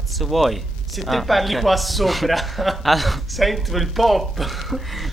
cazzo vuoi? Se te Ah, parli ok. qua sopra, Ah, sento il pop.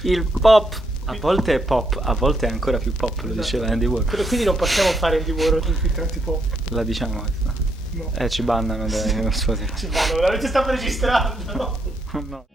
il pop. A volte è pop, a volte è ancora più pop, lo Esatto. diceva Andy Warhol. Però quindi non possiamo fare Andy Warhol infiltrati pop. La diciamo questa. No. Eh, ci bannano dai Spotify. Ci vanno, veramente sta registrando. No.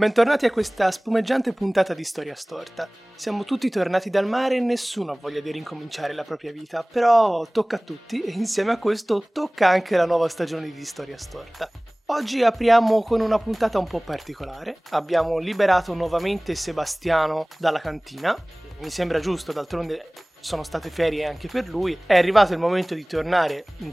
Bentornati a questa spumeggiante puntata di Storia Storta. Siamo tutti tornati dal mare e nessuno ha voglia di rincominciare la propria vita, però tocca a tutti e insieme a questo tocca anche la nuova stagione di Storia Storta. Oggi apriamo con una puntata un po' particolare. Abbiamo liberato nuovamente Sebastiano dalla cantina. Mi sembra giusto, d'altronde sono state ferie anche per lui. È arrivato il momento di tornare in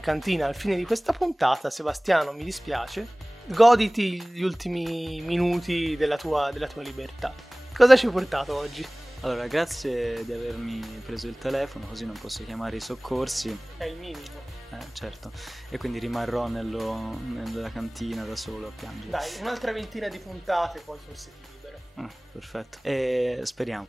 cantina al fine di questa puntata. Sebastiano, mi dispiace. Goditi gli ultimi minuti della tua, della tua libertà. Cosa ci hai portato oggi? Allora, grazie di avermi preso il telefono, così non posso chiamare i soccorsi. È il minimo. Eh, certo. E quindi rimarrò nello- nella cantina da solo a piangere. Dai, un'altra ventina di puntate, poi forse ti libero. Ah, perfetto. E speriamo.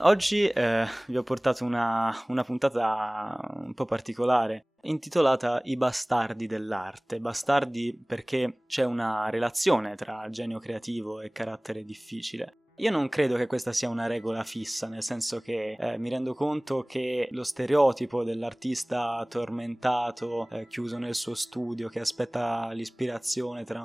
Oggi eh, vi ho portato una, una puntata un po' particolare intitolata I bastardi dell'arte. Bastardi perché c'è una relazione tra genio creativo e carattere difficile. Io non credo che questa sia una regola fissa, nel senso che eh, mi rendo conto che lo stereotipo dell'artista tormentato, eh, chiuso nel suo studio, che aspetta l'ispirazione tra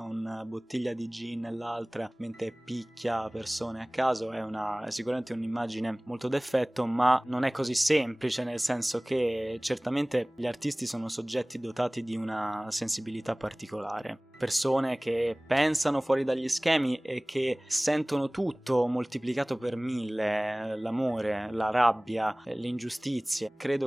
una bottiglia di gin e l'altra mentre picchia persone a caso, è, una, è sicuramente un'immagine molto d'effetto, ma non è così semplice, nel senso che certamente gli artisti sono soggetti dotati di una sensibilità particolare. Persone che pensano fuori dagli schemi e che sentono tutto moltiplicato per mille, l'amore, la rabbia, le ingiustizie. Credo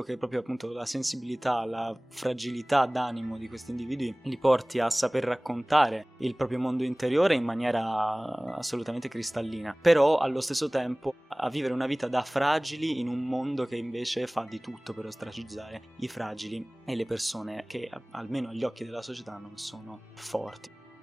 che proprio appunto la sensibilità, la fragilità d'animo di questi individui li porti a saper raccontare il proprio mondo interiore in maniera assolutamente cristallina, però allo stesso tempo a vivere una vita da fragili in un mondo che invece fa di tutto per ostracizzare i fragili e le persone che almeno agli occhi della società non sono forti.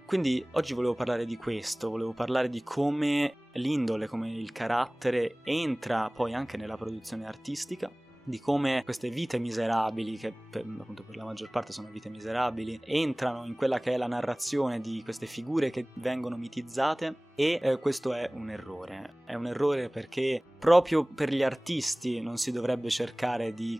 Quindi oggi volevo parlare di questo, volevo parlare di come l'indole, come il carattere entra poi anche nella produzione artistica, di come queste vite miserabili, che per, appunto per la maggior parte sono vite miserabili, entrano in quella che è la narrazione di queste figure che vengono mitizzate e eh, questo è un errore. È un errore perché proprio per gli artisti non si dovrebbe cercare di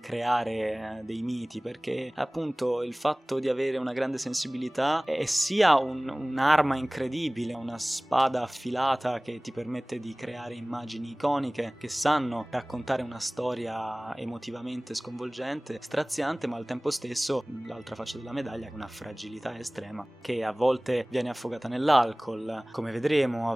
creare eh, dei miti, perché appunto il fatto di avere una grande sensibilità è sia un, un'arma incredibile, una spada affilata che ti permette di creare immagini iconiche che sanno raccontare una storia emotivamente sconvolgente, straziante, ma al tempo stesso l'altra faccia della medaglia è una fragilità estrema che a volte viene affogata nell'alcol, come vedremo, a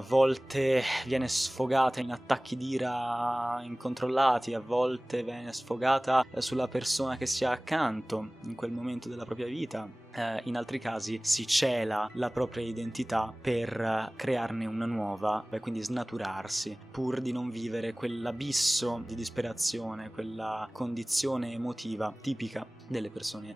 volte viene sfogata in attacchi d'ira incontrollati, a volte viene sfogata eh, sulla persona che si ha accanto in quel momento della propria vita. Eh, in altri casi si cela la propria identità per eh, crearne una nuova e quindi snaturarsi, pur di non vivere quell'abisso di disperazione, quella condizione emotiva tipica delle persone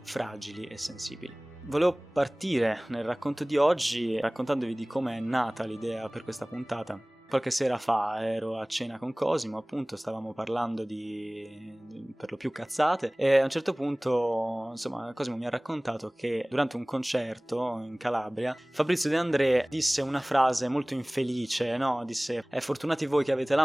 fragili e sensibili. Volevo partire nel racconto di oggi raccontandovi di come è nata l'idea per questa puntata. Qualche sera fa ero a cena con Cosimo, appunto, stavamo parlando di, per lo più cazzate e a un certo punto, insomma, Cosimo mi ha raccontato che durante un concerto in Calabria Fabrizio De André disse una frase molto infelice, no? Disse "È fortunati voi che avete la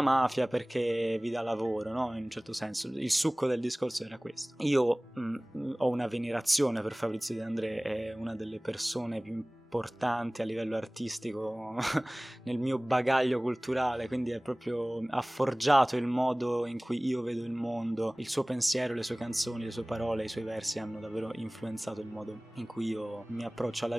mafia perché vi dà lavoro", no? In un certo senso, il succo del discorso era questo. Io mh, ho una venerazione per Fabrizio De André, è una delle persone più importanti a livello artistico nel mio bagaglio culturale, quindi è proprio ha forgiato il modo in cui io vedo il mondo, il suo pensiero, le sue canzoni, le sue parole, i suoi versi hanno davvero influenzato il modo in cui io mi approccio alla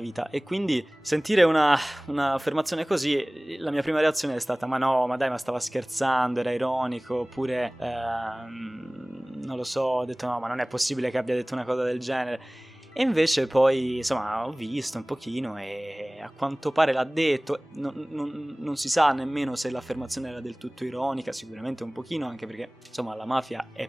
vita e quindi sentire una, affermazione così, la mia prima reazione è stata ma no, ma dai, ma stava scherzando, era ironico, oppure ehm, non lo so, ho detto no, ma non è possibile che abbia detto una cosa del genere. E invece poi, insomma, ho visto un pochino e a quanto pare l'ha detto, non, non, non, si sa nemmeno se l'affermazione era del tutto ironica, sicuramente un pochino, anche perché insomma la mafia è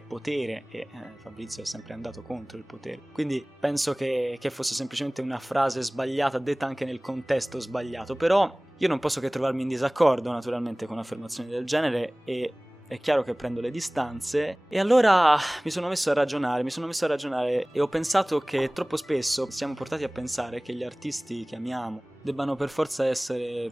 potere e eh, Fabrizio è sempre andato contro il potere. Quindi penso che, che fosse semplicemente una frase sbagliata, detta anche nel contesto sbagliato, però io non posso che trovarmi in disaccordo naturalmente con affermazioni del genere e è chiaro che prendo le distanze e allora mi sono messo a ragionare, mi sono messo a ragionare e ho pensato che troppo spesso siamo portati a pensare che gli artisti che amiamo debbano per forza essere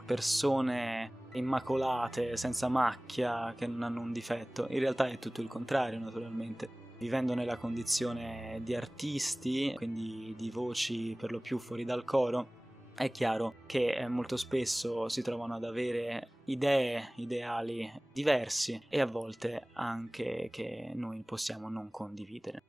persone immacolate, senza macchia, che non hanno un difetto. In realtà è tutto il contrario, naturalmente. Vivendo nella condizione di artisti, quindi di voci per lo più fuori dal coro, è chiaro che eh, molto spesso si trovano ad avere idee, ideali diversi e a volte anche che noi possiamo non condividere.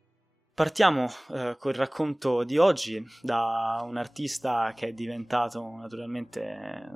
Partiamo eh, col racconto di oggi da un artista che è diventato naturalmente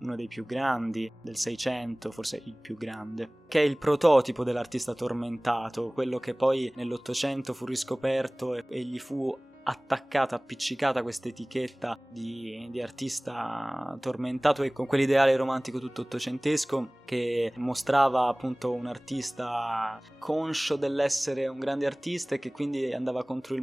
uno dei più grandi del Seicento, forse il più grande, che è il prototipo dell'artista tormentato, quello che poi nell'Ottocento fu riscoperto e, e gli fu attaccata, appiccicata questa etichetta di, di, artista tormentato e con quell'ideale romantico tutto ottocentesco che mostrava appunto un artista conscio dell'essere un grande artista e che quindi andava contro il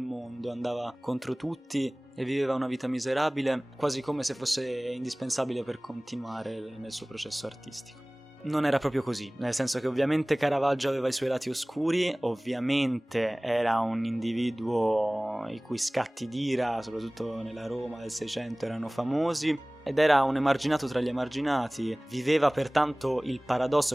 mondo, andava contro tutti e viveva una vita miserabile, quasi come se fosse indispensabile per continuare nel suo processo artistico non era proprio così, nel senso che ovviamente Caravaggio aveva i suoi lati oscuri, ovviamente era un individuo i cui scatti d'ira, soprattutto nella Roma del Seicento, erano famosi, ed era un emarginato tra gli emarginati, viveva pertanto il paradosso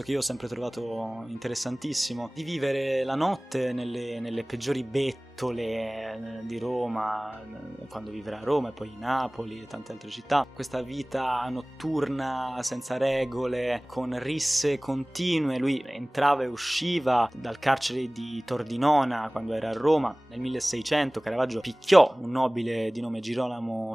che io ho sempre trovato interessantissimo, di vivere la notte nelle, nelle peggiori bette eh, di Roma, eh, quando vivrà a Roma e poi Napoli e tante altre città. Questa vita notturna senza regole, con risse continue. Lui entrava e usciva dal carcere di Tordinona quando era a Roma. Nel 1600 Caravaggio picchiò un nobile di nome Girolamo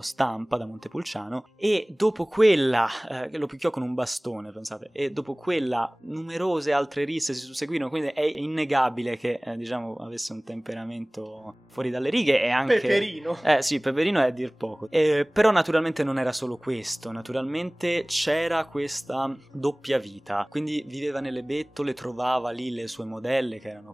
Stampa da Montepulciano e dopo quella, eh, lo picchiò con un bastone, pensate, e dopo quella numerose altre risse si susseguirono, quindi è innegabile che eh, diciamo avesse un temperamento fuori dalle righe e anche... Peperino. Eh sì, Peperino è a dir poco. Eh, però naturalmente non era solo questo, naturalmente c'era questa doppia vita, quindi viveva nelle bettole, trovava lì le sue modelle che erano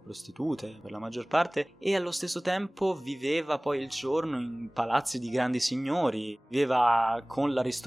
prostitute per la maggior parte e allo stesso tempo viveva poi il giorno in palazzi di grandi signori, viveva con l'aristocrazia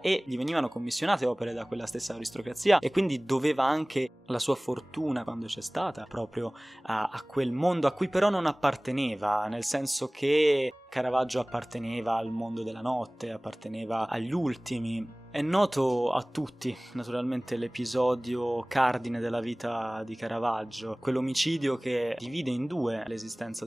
e gli venivano commissionate opere da quella stessa aristocrazia e quindi doveva anche la sua fortuna quando c'è stata proprio a, a quel mondo a cui però non apparteneva, nel senso che Caravaggio apparteneva al mondo della notte, apparteneva agli ultimi. È noto a tutti, naturalmente, l'episodio cardine della vita di Caravaggio, quell'omicidio che divide in due l'esistenza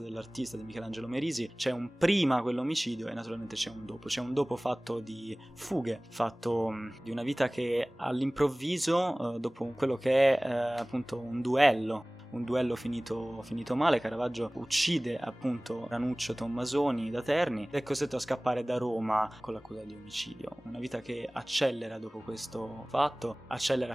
dell'artista di Michelangelo Merisi. C'è un prima quell'omicidio e naturalmente c'è un dopo. C'è un dopo fatto di fughe, fatto mm, di una vita che all'improvviso, eh, dopo quello che è eh, appunto un duello un duello finito, finito, male, Caravaggio uccide appunto Ranuccio Tommasoni da Terni ed è costretto a scappare da Roma con l'accusa di omicidio. Una vita che accelera dopo questo fatto, accelera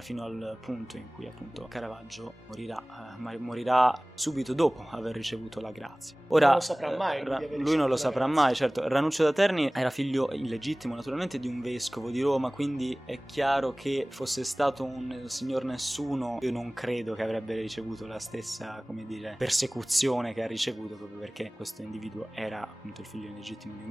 fino al punto in cui appunto Caravaggio morirà, eh, ma morirà subito dopo aver ricevuto la grazia. Ora, non lo saprà mai. Ra- lui non lo saprà mai, certo. Ranuccio da Terni era figlio illegittimo naturalmente di un vescovo di Roma, quindi è chiaro che fosse stato un signor nessuno, io non credo che avrebbe ricevuto la stessa, come dire, persecuzione che ha ricevuto proprio perché questo individuo era appunto il figlio illegittimo di un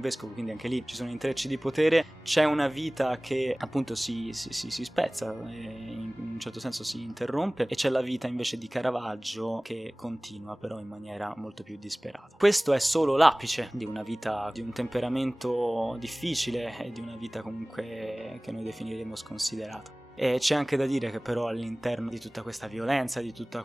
vescovo, quindi anche lì ci sono intrecci di potere, c'è una vita che appunto si, si, si, si spezza, in un certo senso si interrompe e c'è la vita invece di Caravaggio che continua però in maniera molto più disperata. Questo è solo l'apice di una vita, di un temperamento difficile e di una vita comunque che noi definiremo sconsiderata. E c'è anche da dire che però all'interno di tutta questa violenza, di tutta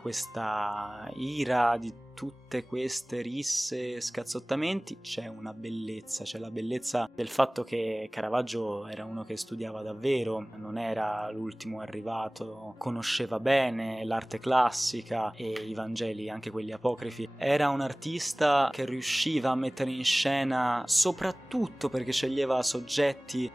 questa ira, di tutte queste risse e scazzottamenti c'è una bellezza, c'è la bellezza del fatto che Caravaggio era uno che studiava davvero, non era l'ultimo arrivato, conosceva bene l'arte classica e i Vangeli, anche quelli apocrifi, era un artista che riusciva a mettere in scena soprattutto perché sceglieva soggetti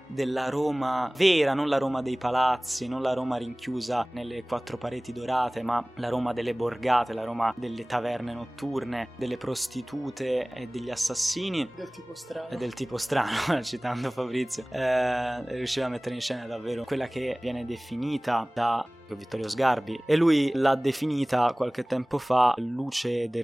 della Roma vera, non la Roma dei palazzi, non la Roma rinchiusa nelle quattro pareti dorate, ma la Roma delle borgate, la Roma delle taverne notturne notturne, delle prostitute e degli assassini. Del tipo strano. Del tipo strano, citando Fabrizio. Eh, riusciva a mettere in scena davvero quella che viene definita da Vittorio Sgarbi e lui l'ha definita qualche tempo fa luce del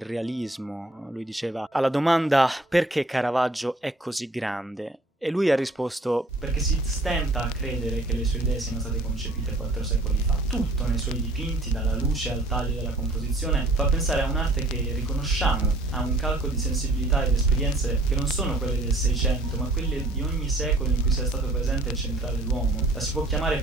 realismo. Lui diceva alla domanda perché Caravaggio è così grande e lui ha risposto perché si stenta a credere che le sue idee siano state concepite quattro secoli fa. Tutto nei suoi dipinti, dalla luce al taglio della composizione, fa pensare a un'arte che riconosciamo, a un calco di sensibilità ed esperienze che non sono quelle del Seicento, ma quelle di ogni secolo in cui sia stato presente e centrale l'uomo. La si può chiamare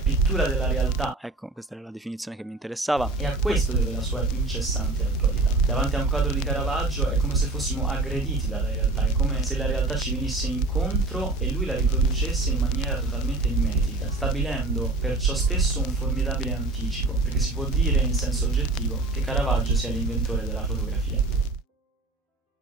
pittura della realtà, ecco, questa era la definizione che mi interessava, e a questo deve la sua incessante attualità. Davanti a un quadro di Caravaggio è come se fossimo aggrediti dalla realtà, è come se la realtà ci venisse incontro e lui la riproducesse in maniera totalmente mimetica, stabilendo per ciò stesso un formidabile anticipo, perché si può dire in senso oggettivo che Caravaggio sia l'inventore della fotografia.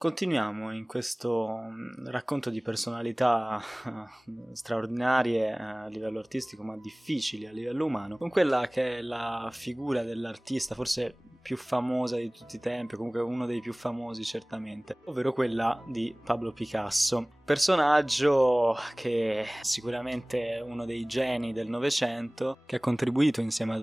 Continuiamo in questo mm, racconto di personalità straordinarie eh, a livello artistico ma difficili a livello umano, con quella che è la figura dell'artista, forse più famosa di tutti i tempi, comunque uno dei più famosi certamente, ovvero quella di Pablo Picasso. Personaggio che sicuramente è uno dei geni del Novecento, che ha contribuito insieme a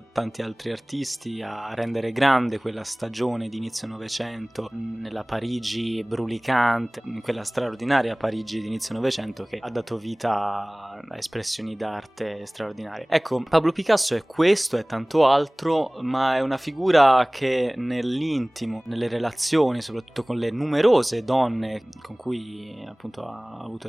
tanti altri artisti a rendere grande quella stagione di inizio Novecento nella Parigi brulicante, in quella straordinaria Parigi di inizio Novecento che ha dato vita a espressioni d'arte straordinarie. Ecco, Pablo Picasso è questo, è tanto altro, ma è una figura che nell'intimo, nelle relazioni, soprattutto con le numerose donne con cui appunto ha avuto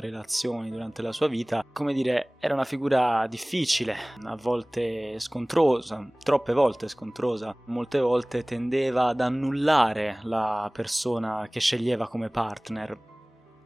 relazioni durante la sua vita, come dire, era una figura difficile, a volte scontrosa, troppe volte scontrosa, molte volte tendeva ad annullare la persona che sceglieva come partner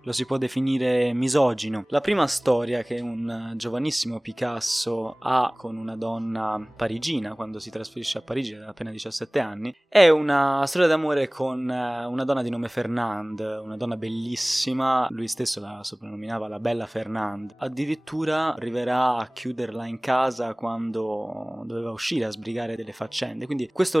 lo si può definire misogino. La prima storia che un giovanissimo Picasso ha con una donna parigina quando si trasferisce a Parigi da appena 17 anni è una storia d'amore con eh, una donna di nome Fernand, una donna bellissima, lui stesso la soprannominava la bella Fernand. Addirittura arriverà a chiuderla in casa quando doveva uscire a sbrigare delle faccende. Quindi questo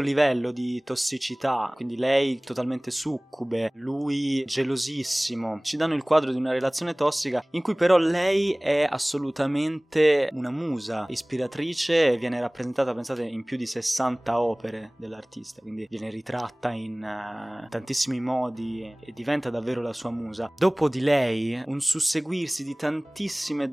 livello di tossicità, quindi lei totalmente succube, lui gelosissimo, ci danno il quadro di una relazione tossica in cui però lei è assolutamente una musa ispiratrice viene rappresentata, pensate, in più di 60 opere dell'artista, quindi viene ritratta in uh, tantissimi modi e diventa davvero la sua musa. Dopo di lei un susseguirsi di tantissime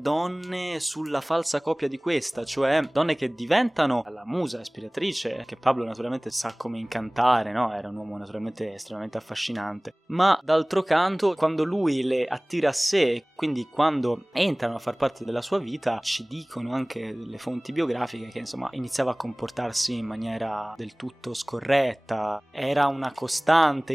donne sulla falsa copia di questa, cioè donne che diventano la musa ispiratrice, che Pablo naturalmente sa come incantare, no? Era un uomo naturalmente estremamente affascinante, ma d'altro canto quando lui le attira a sé, quindi quando entrano a far parte della sua vita ci dicono anche le fonti biografiche che insomma iniziava a comportarsi in maniera del tutto scorretta, era una costante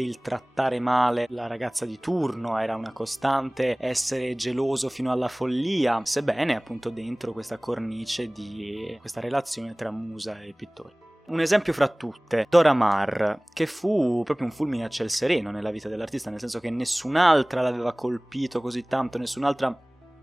il trattare male la ragazza di turno, era una costante essere geloso fino alla follia, sebbene appunto dentro questa cornice di questa relazione tra musa e pittore. Un esempio fra tutte, Dora Maar, che fu proprio un fulmine a ciel sereno nella vita dell'artista, nel senso che nessun'altra l'aveva colpito così tanto, nessun'altra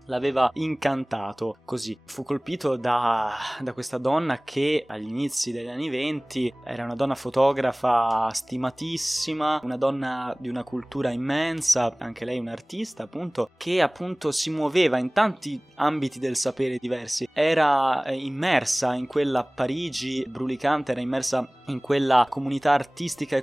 l'aveva incantato così. Fu colpito da, da, questa donna che agli inizi degli anni venti era una donna fotografa stimatissima, una donna di una cultura immensa, anche lei un artista appunto, che appunto si muoveva in tanti ambiti del sapere diversi. Era eh, immersa in quella Parigi brulicante, era immersa in quella comunità artistica e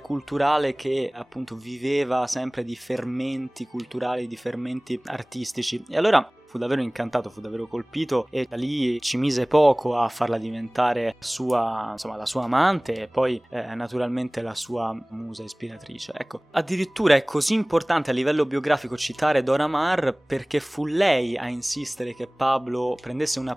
culturale che appunto viveva sempre di fermenti culturali, di fermenti artistici. E allora fu davvero incantato, fu davvero colpito e da lì ci mise poco a farla diventare sua, insomma, la sua amante e poi eh, naturalmente la sua musa ispiratrice. Ecco, addirittura è così importante a livello biografico citare Dora Maar perché fu lei a insistere che Pablo prendesse una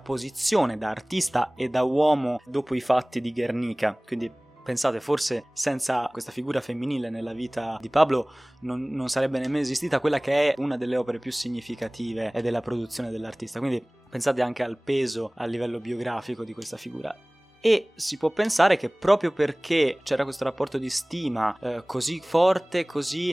posizione da artista e da uomo dopo i fatti di Guernica, quindi Pensate, forse senza questa figura femminile nella vita di Pablo non, non sarebbe nemmeno esistita quella che è una delle opere più significative della produzione dell'artista. Quindi pensate anche al peso a livello biografico di questa figura e si può pensare che proprio perché c'era questo rapporto di stima eh, così forte, così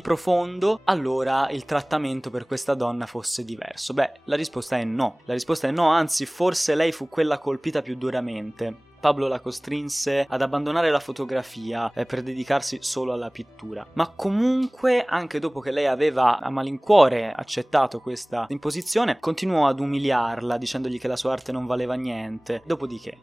profondo, allora il trattamento per questa donna fosse diverso. Beh, la risposta è no. La risposta è no, anzi forse lei fu quella colpita più duramente Pablo la costrinse ad abbandonare la fotografia eh, per dedicarsi solo alla pittura. Ma comunque, anche dopo che lei aveva a malincuore accettato questa imposizione, continuò ad umiliarla dicendogli che la sua arte non valeva niente. Dopodiché,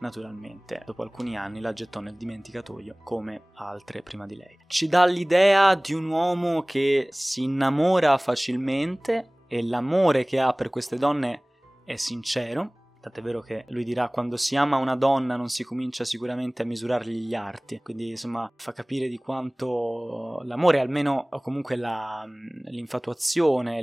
naturalmente, dopo alcuni anni la gettò nel dimenticatoio come altre prima di lei. Ci dà l'idea di un uomo che si innamora facilmente e l'amore che ha per queste donne è sincero Tant'è vero che lui dirà quando si ama una donna non si comincia sicuramente a misurargli gli arti, quindi insomma fa capire di quanto l'amore, almeno o comunque la, l'infatuazione,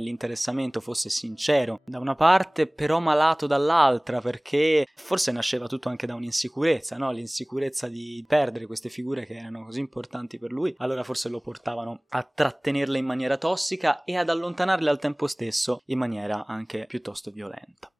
l'interessamento fosse sincero da una parte, però malato dall'altra, perché forse nasceva tutto anche da un'insicurezza, no? l'insicurezza di perdere queste figure che erano così importanti per lui, allora forse lo portavano a trattenerle in maniera tossica e ad allontanarle al tempo stesso in maniera anche piuttosto violenta.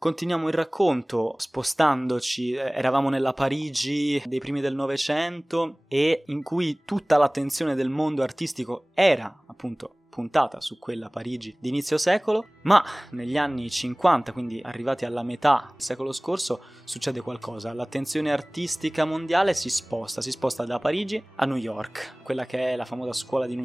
Continuiamo il racconto spostandoci, eh, eravamo nella Parigi dei primi del Novecento e in cui tutta l'attenzione del mondo artistico era appunto puntata su quella Parigi di inizio secolo, ma negli anni 50, quindi arrivati alla metà del secolo scorso, succede qualcosa. L'attenzione artistica mondiale si sposta, si sposta da Parigi a New York, quella che è la famosa scuola di New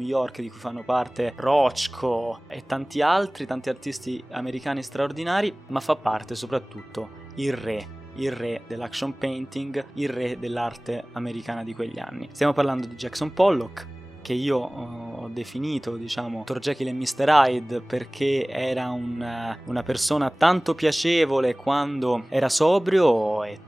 York di cui fanno parte Rochko e tanti altri, tanti artisti americani straordinari, ma fa parte soprattutto il re il re dell'action painting, il re dell'arte americana di quegli anni. Stiamo parlando di Jackson Pollock, che io ho definito, diciamo, Dr. Jekyll e Mr. Hyde perché era un, una persona tanto piacevole quando era sobrio e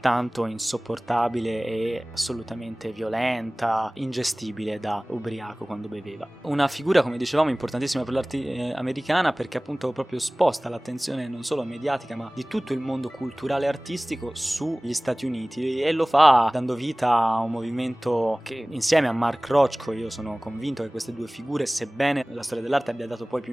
tanto insopportabile e assolutamente violenta, ingestibile da ubriaco quando beveva. Una figura, come dicevamo, importantissima per l'arte eh, americana perché appunto proprio sposta l'attenzione non solo mediatica ma di tutto il mondo culturale e artistico sugli Stati Uniti e lo fa dando vita a un movimento che insieme a Mark Rochko io sono convinto che queste due figure, sebbene la storia dell'arte abbia dato poi più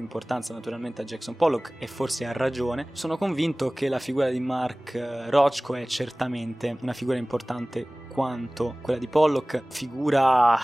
importanza naturalmente a Jackson Pollock, e forse ha ragione, sono convinto che la figura di Mark eh, Rochko è certamente una figura importante quanto quella di Pollock, figura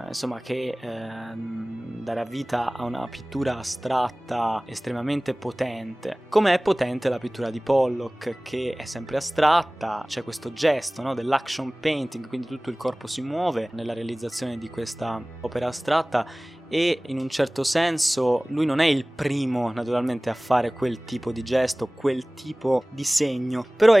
eh, insomma che eh, darà vita a una pittura astratta estremamente potente. Come è potente la pittura di Pollock, che è sempre astratta, c'è questo gesto no, dell'action painting, quindi tutto il corpo si muove nella realizzazione di questa opera astratta e in un certo senso lui non è il primo naturalmente a fare quel tipo di gesto, quel tipo di segno, però è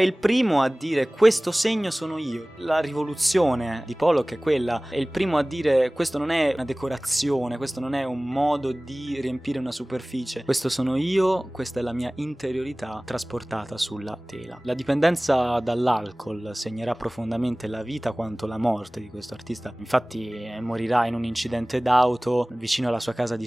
il primo a dire questo segno sono io. La rivoluzione di Pollock è quella, è il primo a dire questo non è una decorazione, questo non è un modo di riempire una superficie, questo sono io, questa è la mia interiorità trasportata sulla tela. La dipendenza dall'alcol segnerà profondamente la vita quanto la morte di questo artista, infatti eh, morirà in un incidente d'auto vicino alla sua casa di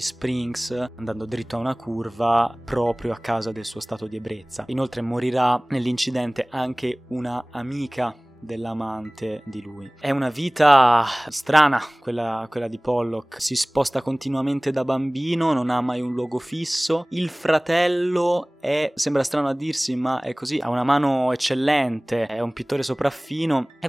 Springs, andando dritto a una curva proprio a causa del suo stato di ebbrezza. Inoltre morirà nell'incidente anche una amica dell'amante di lui. È una vita strana quella, quella, di Pollock, si sposta continuamente da bambino, non ha mai un luogo fisso. Il fratello è, sembra strano a dirsi, ma è così, ha una mano eccellente, è un pittore sopraffino e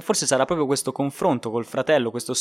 forse sarà proprio questo confronto col fratello, questo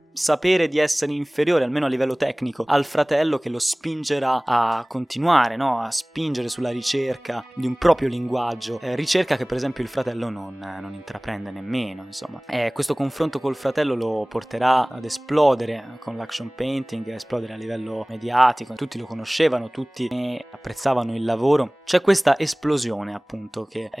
sapere di essere inferiore, almeno a livello tecnico, al fratello che lo spingerà a continuare, no? a spingere sulla ricerca di un proprio linguaggio, eh, ricerca che per esempio il fratello non, eh, non intraprende nemmeno, insomma. Eh, questo confronto col fratello lo porterà ad esplodere con l'action painting, a esplodere a livello mediatico, tutti lo conoscevano, tutti ne apprezzavano il lavoro. C'è questa esplosione appunto che è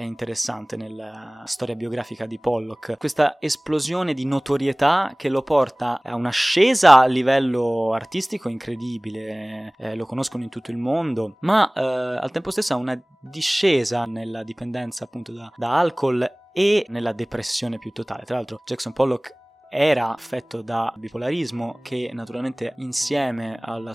interessante nella storia biografica di Pollock, questa esplosione di notorietà che lo porta ha un'ascesa a livello artistico incredibile, eh, lo conoscono in tutto il mondo, ma eh, al tempo stesso ha una discesa nella dipendenza appunto da, da alcol e nella depressione più totale. Tra l'altro Jackson Pollock era affetto da bipolarismo che naturalmente insieme alla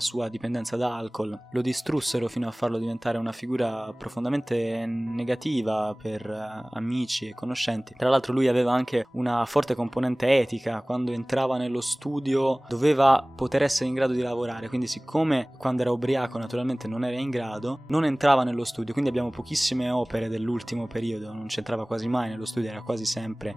sua dipendenza da alcol lo distrussero fino a farlo diventare una figura profondamente negativa per uh, amici e conoscenti. Tra l'altro lui aveva anche una forte componente etica, quando entrava nello studio doveva poter essere in grado di lavorare, quindi siccome quando era ubriaco naturalmente non era in grado, non entrava nello studio, quindi abbiamo pochissime opere dell'ultimo periodo, non c'entrava quasi mai nello studio, era quasi sempre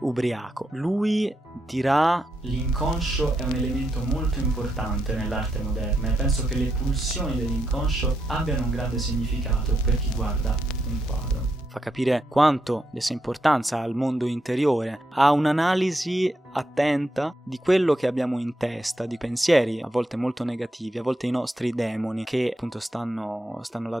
ubriaco. Lui dirà l'inconscio è un elemento molto importante nell'arte moderna e penso che le pulsioni dell'inconscio abbiano un grande significato per chi guarda un quadro. Fa capire quanto desse importanza al mondo interiore, a un'analisi attenta di quello che abbiamo in testa, di pensieri a volte molto negativi, a volte i nostri demoni che appunto stanno, stanno là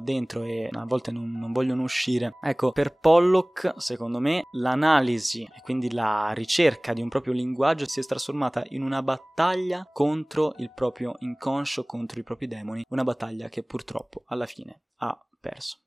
dentro e a volte non, non vogliono uscire. Ecco, per Pollock, secondo me, l'analisi e quindi la ricerca di un proprio linguaggio si è trasformata in una battaglia contro il proprio inconscio, contro i propri demoni, una battaglia che purtroppo alla fine ha perso.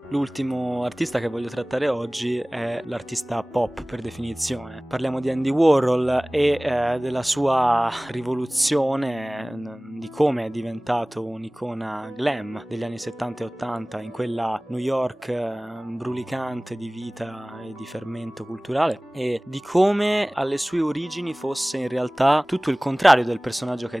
L'ultimo artista che voglio trattare oggi è l'artista pop per definizione. Parliamo di Andy Warhol e eh, della sua rivoluzione, di come è diventato un'icona glam degli anni 70 e 80 in quella New York eh, brulicante di vita e di fermento culturale e di come alle sue origini fosse in realtà tutto il contrario del personaggio che è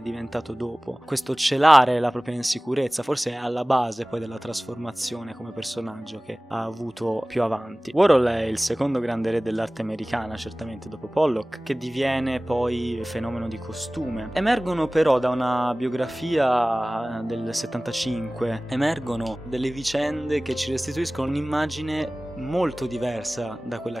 diventato dopo. Questo celare la propria insicurezza forse è alla base poi della trasformazione come personaggio personaggio che ha avuto più avanti. Warhol è il secondo grande re dell'arte americana, certamente dopo Pollock, che diviene poi fenomeno di costume. Emergono però da una biografia del 75, emergono delle vicende che ci restituiscono un'immagine molto diversa da quella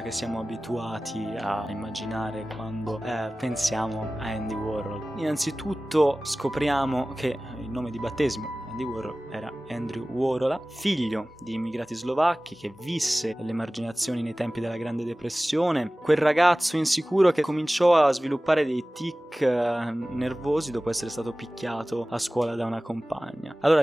che siamo abituati a immaginare quando eh, pensiamo a Andy Warhol. Innanzitutto scopriamo che il nome di battesimo Andy Warhol era Andrew Warhol, figlio di immigrati slovacchi che visse l'emarginazione nei tempi della Grande Depressione, quel ragazzo insicuro che cominciò a sviluppare dei tic eh, nervosi dopo essere stato picchiato a scuola da una compagna. Allora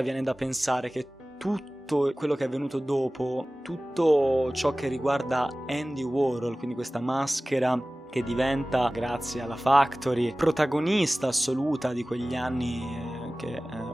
viene da pensare che tutto quello che è avvenuto dopo, tutto ciò che riguarda Andy Warhol, quindi questa maschera che diventa, grazie alla Factory, protagonista assoluta di quegli anni eh, che eh,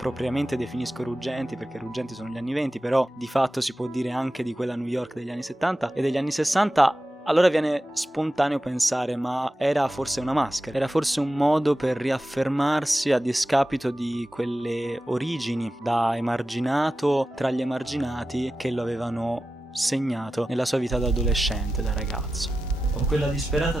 ora impropriamente definisco ruggenti perché ruggenti sono gli anni 20, però di fatto si può dire anche di quella New York degli anni 70 e degli anni 60 allora viene spontaneo pensare, ma era forse una maschera, era forse un modo per riaffermarsi a discapito di quelle origini da emarginato tra gli emarginati che lo avevano segnato nella sua vita da adolescente, da ragazzo. Ho quella disperata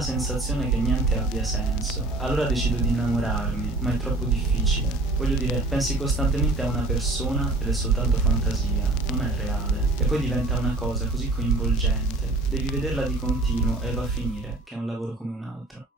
sensazione che niente abbia senso. Allora decido di innamorarmi, ma è troppo difficile. Voglio dire, pensi costantemente a una persona ed è soltanto fantasia, non è reale. E poi diventa una cosa così coinvolgente. Devi vederla di continuo e va a finire che è un lavoro come un altro.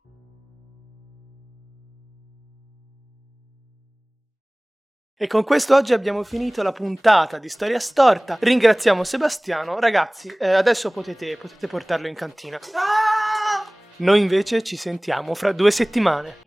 E con questo oggi abbiamo finito la puntata di Storia Storta. Ringraziamo Sebastiano. Ragazzi, eh, adesso potete, potete portarlo in cantina. Ah! Noi invece ci sentiamo fra due settimane.